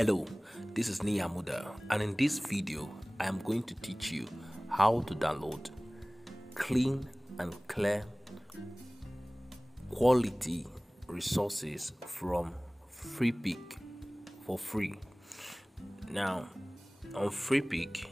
Hello, this is Niyi Amuda and in this video I am going to teach you how to download clean and clear quality resources from Freepik for free. Now on Freepik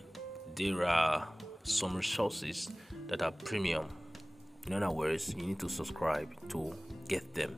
there are some resources that are premium. In other words, you need to subscribe to get them.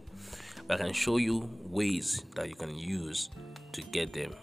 But I can show you ways that you can use to get them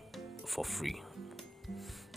for free.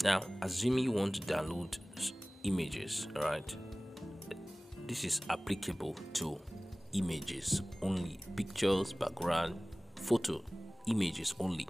Now, assuming you want to download images, right? This is applicable to images only, pictures, background, photo, images only.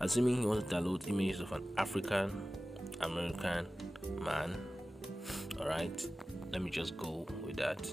Assuming you want to download images of an African American man, all right, let me just go with that.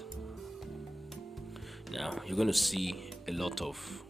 Now, you're going to see a lot of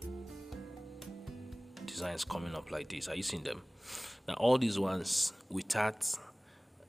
designs coming up like this. Are you seeing them? Now, all these ones without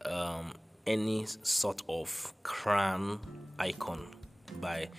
um, any sort of crown icon by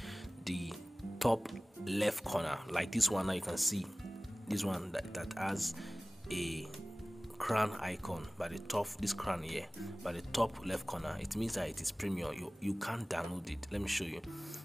the top left corner, like this one now you can see this one that, that has a crown icon by the top this crown here by the top left corner it means that it is premium. You you can't download it. Let me show you.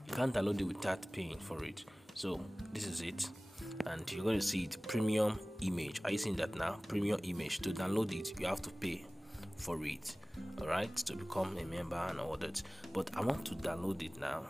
You can't download it without paying for it. So this is it and you're going to see it premium image. Are you seeing that now? Premium image. To download it you have to pay for it all right to become a member and all that. But i want to download it now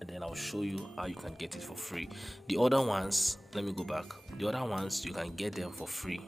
and then i'll show you how you can get it for free. The other ones let me go back. The other ones you can get them for free.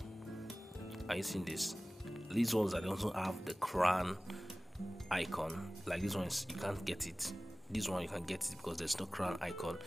Are you seeing this? These ones that also have the crown icon. Like this ones you can't get it. This one you can get it because there's no crown icon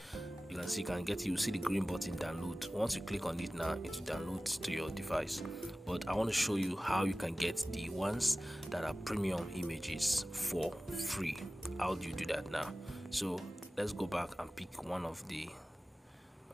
you can see you can get you see the green button download. Once you click on it now it will download to your device. But i want to show you how you can get the ones that are premium images for free. How do you do that now? So let's go back and pick one of the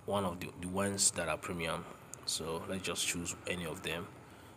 one of the, the ones that are premium. So let's just choose any of them.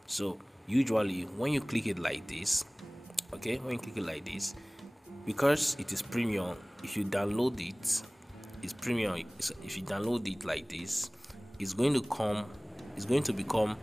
So usually when you click it like this okay when you click it like this because it is premium if you download it it's premium. If you download it like this it's going to come it's going to become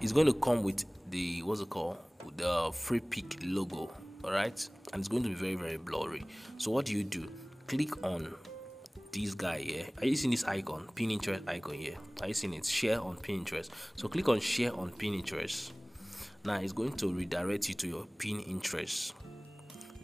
it's going to come with the what's it called? The Freepik logo all right and it's going to be very very blurry. So what do you do? Click on this guy here. Are you seeing this icon? Pinterest icon here. Are you seeing it? Share on pinterest. So click on share on pinterest. Now it's going to redirect you to your Pinterest.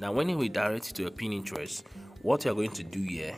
Now when it redirects you to your Pinterest what you're going to do here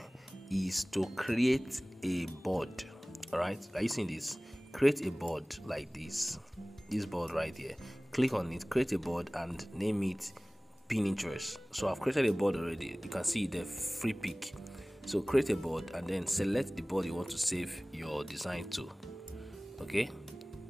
is to create a board all right? Are you seeing this? Create a board like this. This board right here. Click on it create a board and name it Pinterest. So i've created a board already. You can see the Freepik. So create a board and then select the board you want to save your design to. Okay?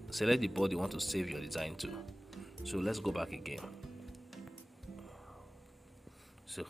Select the board you want to save your design to. So let's go back again. So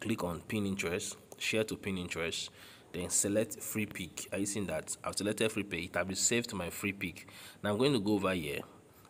click on Pinterest share to Pinterest then select Freepik. Are you seeing that? I've selected Freepik. It will be saved to my Freepik. Now i'm going to go over here.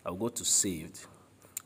I'll go to saved.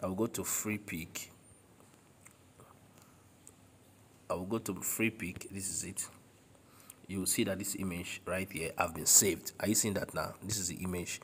I'll go to Freepik. I will go to free pick. This is it. You will see that this image right here have been saved. Are you seeing that now? This is the image.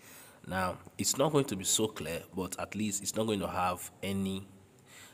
Now it's not going to be so clear but at least it's not going to have any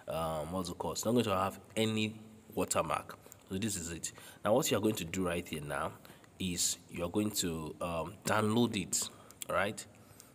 um what's it called? It's not going to have any watermark so this is it. Now what you are going to do right here now is you are going to um, download it right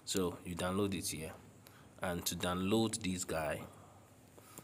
so you download it here. And to download this guy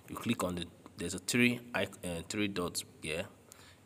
you click on the there's a three uh, three dots here.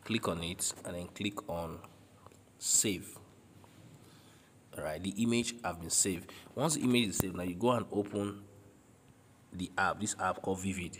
Click on it and then click on save. All right the image have been saved. Once the image is saved now you go and open the app this app called vivid.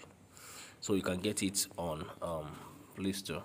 So you can get it on um, play store.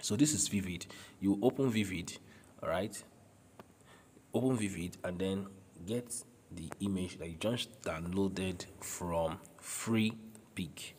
So this is vivid. You open vivid all right open vivid and then get the image that you just downloaded from free pick.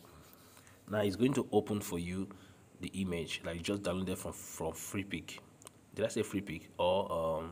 Now it's going to open for you the image that you just downloaded from from Freepik. Did i say Freepik or um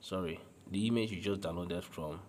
sorry the image you just downloaded from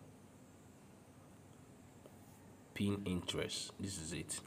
Pinterest. This is it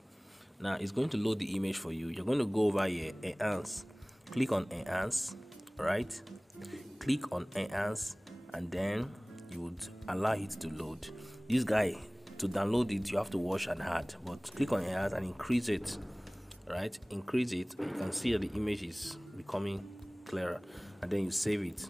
now it's going to load the image for you. You're going to go over here enhance. Click on enhance right click on enhance and then you would allow it to load. This guy to download it you have to wash and add but click on enhance and increase it right increase it you can see that the image is becoming clearer and then you save it.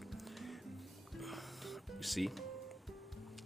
You see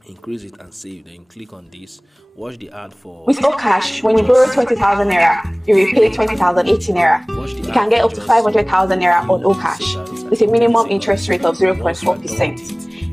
increase it and save then click on this. Watch the ad for with no cash. When you borrow 20,000 naira you repay 20,018 naira. You can get up to 500,000 naira on Okash with a minimum interest rate of 0.4 percent.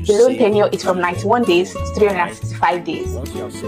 The loan tenure is from 91 days to 365 days.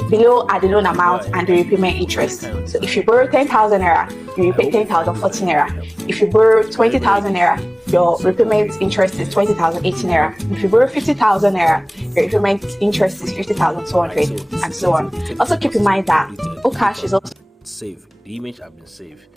Below are the loan amount and the repayment interest. So if you borrow 10,000 naira, you repay 10,014 naira. If you borrow 20,000 naira, your repayment interest is 20,018 naira. If you borrow 50,000 naira, your repayment interest is 50,200 and so on. Also keep in mind that Okash is also save. The image have been saved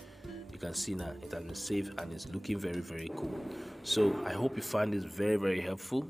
you can see now it has been saved and it's looking very very cool so i hope you find this very very helpful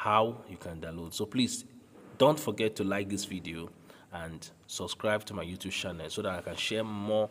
how you can download. So please don't forget to like this video and subscribe to my YouTube channel so that I can share more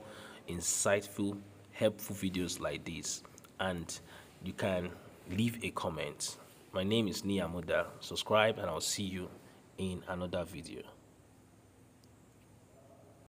insightful, helpful videos like this. And you can leave a comment. My name is Niyi Amuda. Subscribe and I'll see you in another video.